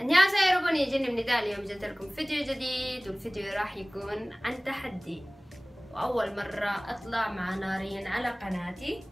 안녕하세요 여러분 يجيني من نداء اليوم جبت لكم فيديو جديد والفيديو راح يكون عن تحدي وأول مرة أطلع مع نارين على قناتي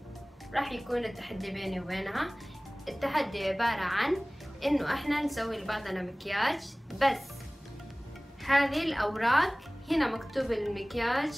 راح يكون التحدي بيني وبينها التحدي عبارة عن إنه إحنا نسوي لبعضنا مكياج بس هذه الأوراق هنا مكتوب المكياج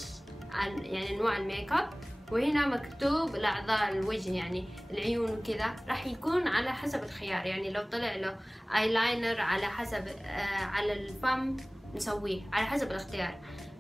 عن يعني أنواع الميك اب وهنا مكتوب الأعضاء الوجه يعني العيون وكذا راح يكون على حسب الخيار. يعني لو طلع له ايلاينر على حسب آه على الفم نسويه على حسب الاختيار.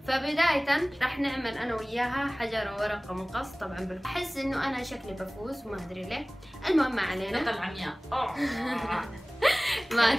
فبداية راح نعمل أنا وياها حجر ورقة مقص طبعا أحس إنه أنا شكلي بفوز ما أدري ليه. المهم ما علينا. نقل عمياء ما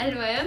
المهم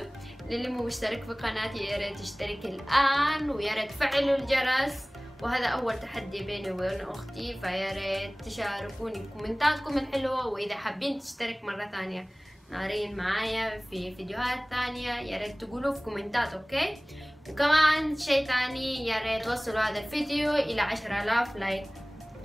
للي مو مشترك في قناتي يا ريت يشترك الآن ويا ريت تفعلوا الجرس. وهذا أول تحدي بيني وبين أختي فيا ريت تشاركوني كومنتاتكم الحلوة وإذا حابين تشترك مرة ثانية نارين معايا في فيديوهات ثانية يا ريت تقولوا في كومنتات okay؟ وكمان شيء ثاني يا ريت توصلوا هذا الفيديو إلى عشرة آلاف like.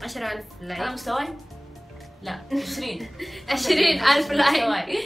عشرة ألف like. مستواي؟ لا 20 عشرين ألف like.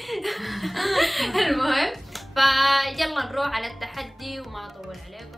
المهم فيلا نروح على التحدي وما أطول عليكم.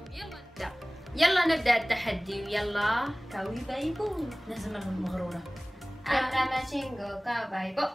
يلا نبدأ التحدي ويلا. كاوي بايبو. لازم مغرورة. أنا ماشينجو كابايبو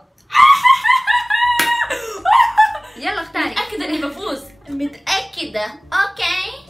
يلا اختاري. متأكدة إني بفوز. متأكدة. أوكي.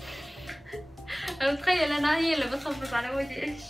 أنا متخيل أنا هي اللي بتخبط على وجهي إيش.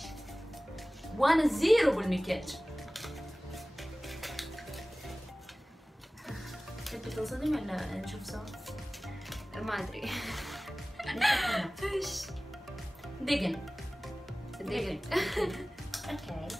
وأنا زيرو بالمكياج تبي تنصدم ولا نشوف سوا؟ ما أدري. إيش دقن دقيقة okay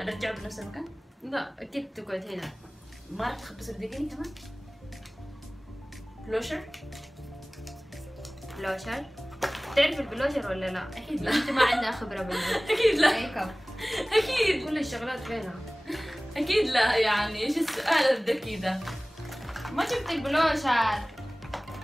ارجعه بنفس المكان؟ لا أكيد تقعد هنا. ما راح تخبص الدقن كمان؟ blusher؟ blusher تعرف البلوشر ولا لا؟ أكيد لا. أنت ما عندها خبرة بالميك أكيد لا. أكيد. كل الشغلات بينها أكيد لا يعني إيش السؤال الذكي ده؟ ما جبت البلوشر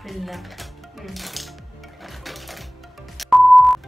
بالله.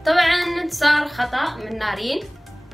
طبعا صار خطأ من نارين.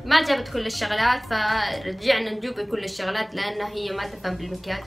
ما جابت كل الشغلات فرجعنا نجيب كل الشغلات لأنها هي ما تفهم بالمكياج.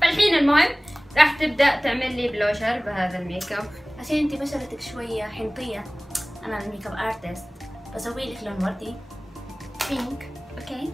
فالحين المهم راح تبدأ تعمل لي بلوشر بهذا الميك أب. عشان أنت بشرتك شوية حنطية. أنا ال makeup artist بسوي لك لون وردي. pink okay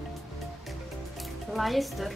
الله يستر.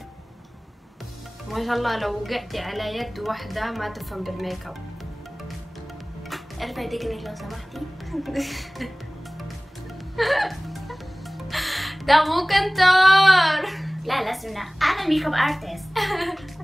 ما شاء الله لو وقعتي على يد واحدة ما تفهم بالميك أب. ارفعي دقنك لو سمحتي. ده مو contour لا لا سمنا أنا ال makeup artist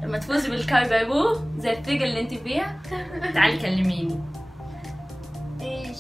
لما تفوزي بالكاي بايبو زي الثقة اللي انت فيها تعالي كلميني. إيش؟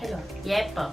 حلوة يابا.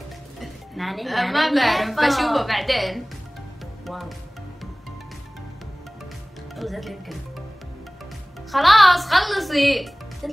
ناني ما ناني بعرف. يابا. بشوفه بعدين. واو. لي كده خلاص خلصي.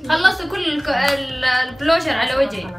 خلصوا كل البلوشر على وجهي.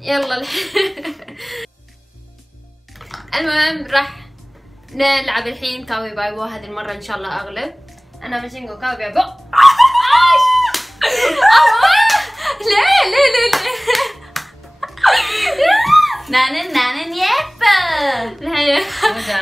يلا. الحين المهم راح نلعب الحين 가위바위보 هذه المرة إن شاء الله أغلب. 안 내면 진 거 가위바위보 ليه؟ ليه؟ ليه؟ ليه؟ نانن نانن يابا؟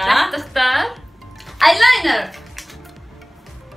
راح تختار ايلاينر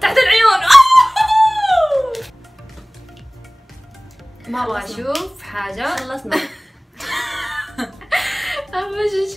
تحت العيون. ما أبغى أشوف حاجة؟ خلصنا أما شو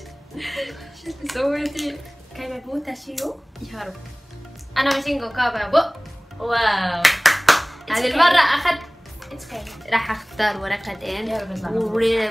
شو سويتي؟ كاي بايبو تاشيو يا رب أنا ماشينجو كاوي بايبو واو. هذه اتس أوكي راح أختار ورقتين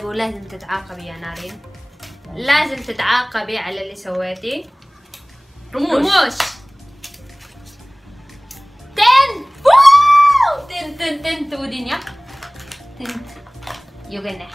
ولازم تتعاقبي يا نارين. لازم تتعاقبي على اللي سويتي. رموش. رموش. تن! ووو! تن تن تن تودين يا تن يوغنح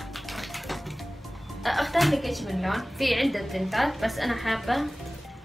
أختار لك إيش من لون في عدة تنتات بس أنا حابة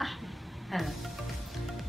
أحمر. هذا.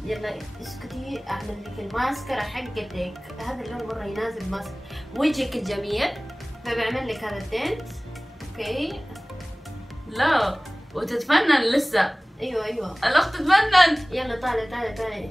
يلا اسكتي أعمل لك الماسكرا حقتك. هذا اللون مرة يناسب ماسك وجهك الجميل. فبعمل لك هذا ال tint. Okay. لا وتتفنن لسه. أيوه أيوه. الاخت تتفنن. يلا طالع طالع طالع.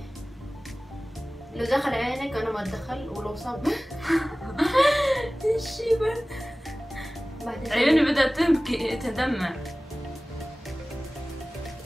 لو دخل عينك أنا ما أتدخل. ولو صاب. الشيبة بعد عيوني بدأت تبكي تدمع.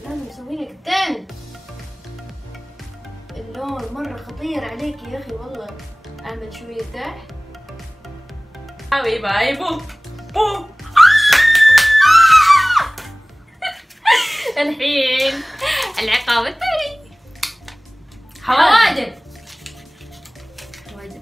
لازم لك اللون مرة خطير عليك يا أخي والله. اعمل شوية تحت حبيبي بو بو الحين العقاب الثاني حواجب حواجب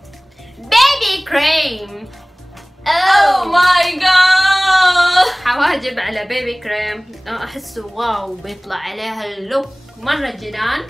BB cream. Oh my god حواجب على BB cream أحسه wow بيطلع عليها ال look مرة جنان.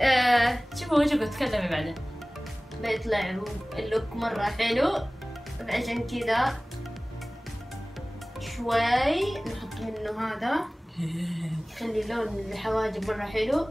آه شوفوا وجهك تكلمي بعدين. بيطلع ال look مرة حلو. عشان كذا شوي نحط منه هذا. يخلي لون الحواجب مرة حلو.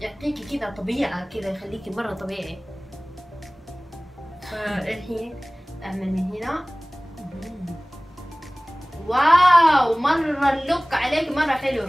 يعطيكي كذا طبيعة كذا يخليكي مرة طبيعي. فالحين أعمل من هنا. Wow مرة ال look عليك مرة حلو.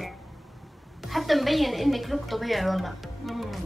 حتى مبين إنك look طبيعي والله.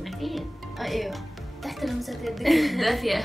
أكيد. آه، أيوه. تحت لمسات يدك. دافية.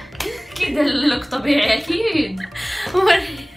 أكيد ال look طبيعي أكيد.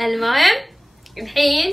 المهم الحين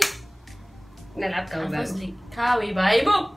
نلعب كاوباو قصدي 가위바위보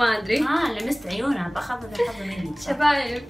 ما أدري. آه لمست عيونها باخذت الحظ مني. شفايف.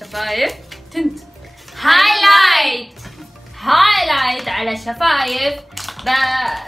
شفايف. tint. Highlight highlight على الشفايف ب...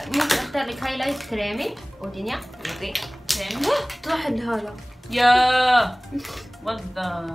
ممكن أختار لك highlight كريمي ودنيا. Okay كريم واحد هذا. يا. وذا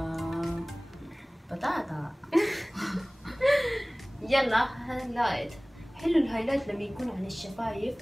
بطاطا. يلا highlight حلو ال highlight لما يكون على الشفايف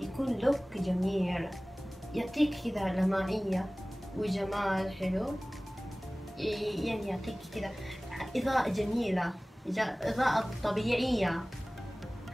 يكون look جميل. يعطيك كذا لمعية وجمال حلو. يعني يعطيك كذا إضاءة جميلة إضاءة طبيعية.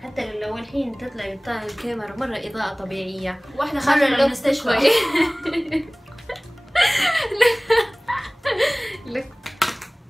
حتى لو الحين تطلع تطلع الكاميرا مرة إضاءة طبيعية. واحدة خارجة من المستشفى. لك.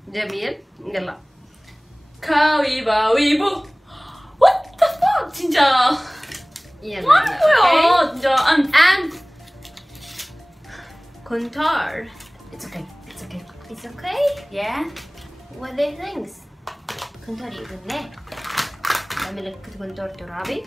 جميل. يلا. كاوي باوي بو وات ذا فاك 진짜 Yeah. تنجا ام ام contour. It's okay. It's okay. It's okay? Yeah. What they things? كونتور يقول ليه؟ بعمل لك كونتور ترابي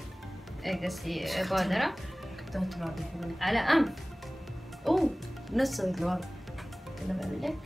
قصدي بودرة كونتور ترابي على أم أوه نص الدولار أنا بعمل لك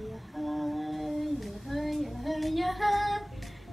يا هاي يا هاي يا هاي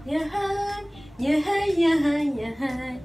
يا هاي يا هاي يا هاي يا هاي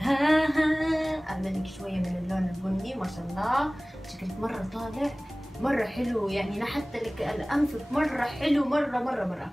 ها ها. أعمل لك شوية من اللون البني ما شاء الله. شكلك مرة طالع مرة حلو. يعني نحت لك الأنف مرة حلو مرة مرة مرة.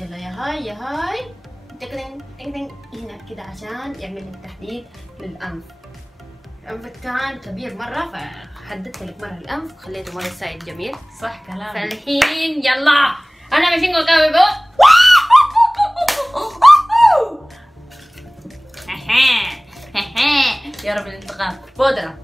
يلا يا هاي يا هاي. تكدن تكدن هنا كده عشان يعمل لك تحديد للأنف. أنفك كان كبير مرة فحددت لك مرة الأنف وخليته مرة سايد جميل. صح كلامك. فالحين يلا. أنا بشينكو كاويبو يا رب الانتقام. بودرة.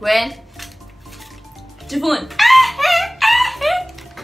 وين؟ جفون.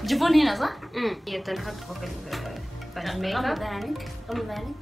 جفون هنا صح؟ امم هي تنحط فوق ال- غمض عينك غمض عينك.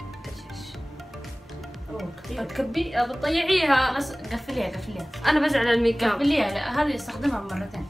بتكبي بتضيعيها خلاص قفليها قفليها. أنا بزعل الميك أب. قفليها لا هذه استخدمها مرتين.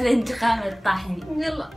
الانتقام الطاحن يلا.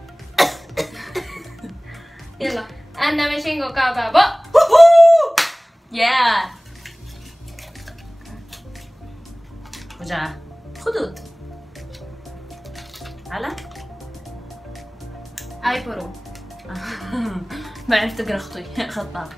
يلا. أنا ماشينغو كابابو يا وجع. خدود. على؟ أي برو ما عرفت أقرأ خطي خطاب.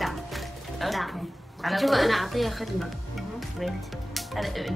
دعم دعم شوف أنا أعطيها خدمة.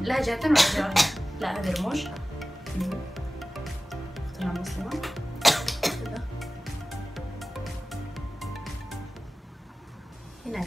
لا جاتا لا هذا رموش.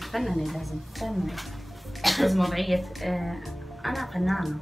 تفنني لازم تفنني لازم وضعية آه، أنا فنانة.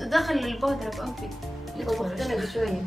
دخل البودرة بأنفي وبختنق شوية.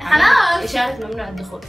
خلاص. إشارة ممنوع الدخول.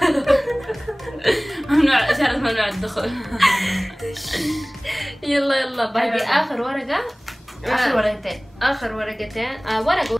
ممنوع إشارة ممنوع الدخول. يلا يلا باقي أيوة. آخر ورقة. آخر ورقتين. آخر ورقتين. آه ورقة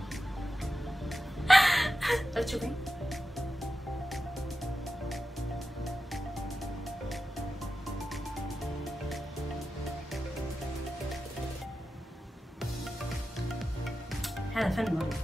لا تشوفي هذا فن والله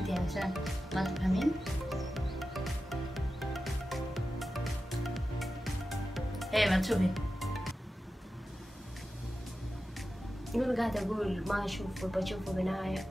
انت عشان ما تفهمين. إيه ما تشوفي. يقول قاعدة أقول ما أشوفه بشوفه بنهاية.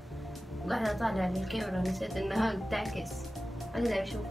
وقاعدة أطالع للكاميرا نسيت إنها بتعكس أقدر أشوف.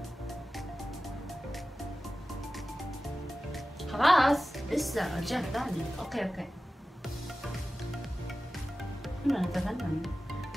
خلاص لسه الجهة الثانية okay okay. كنا نتفنن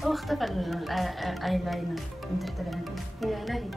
هو اختفى الايلاينر من تحت العين يا إلهي.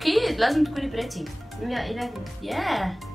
أكيد لازم تكوني pretty يا إلهي. ياه okay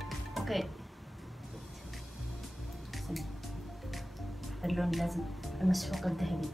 اللون لازم المسحوق الذهبي.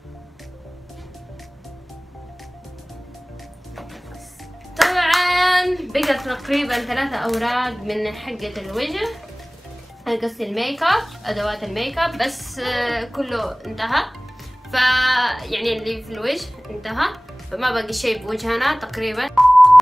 طبعا بقت تقريبا ثلاثة أوراق من حقة الوجه. قصدي الميك أب أدوات الميك أب بس آه، كله انتهى. ف يعني اللي في الوجه انتهى. فما باقي شيء بوجهنا تقريبا.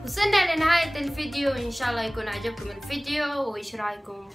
وصلنا لنهاية الفيديو. إن شاء الله يكون عجبكم الفيديو. وإيش رأيكم؟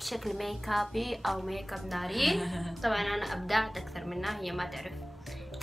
بشكل ميك ابي أو ميك اب نارين طبعا أنا ابدعت أكثر منها هي ما تعرف.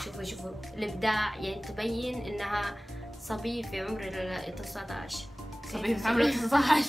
شوفوا شوفوا. الإبداع يعني تبين إنها صبي في عمر ال 19 صبي في عمره 19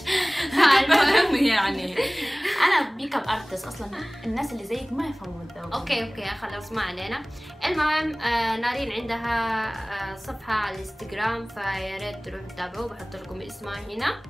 المهم يعني. أنا makeup artist أصلا. الناس اللي زيك ما يفهموا الذوق. Okay okay خلاص ما علينا. المهم آه نارين عندها آه صفحة على الإنستغرام فيا ريت تروحوا تتابعوه. بحط لكم اسمها هنا.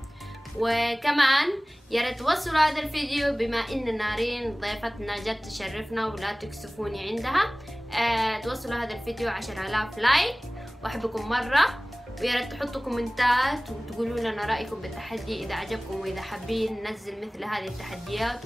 وكمان يا ريت توصلوا هذا الفيديو بما إن نارين ضيفتنا جت تشرفنا ولا تكسفوني عندها. آه توصلوا هذا الفيديو 10000 like. وأحبكم مرة. ويا ريت تحطوا كومنتات وتقولوا لنا رأيكم بالتحدي إذا عجبكم وإذا حابين ننزل مثل هذه التحديات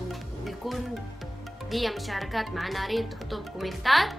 ويكون لي مشاركات مع نارين تحطوه بكومنتات.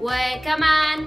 وكمان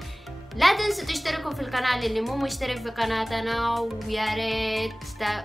لا تنسوا تشتركوا في القناة اللي مو مشترك في قناتنا ويا ريت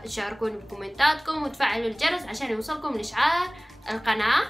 تشاركوني بكومنتاتكم وتفعلوا الجرس عشان يوصلكم الإشعار القناة.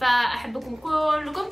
فأحبكم كلكم.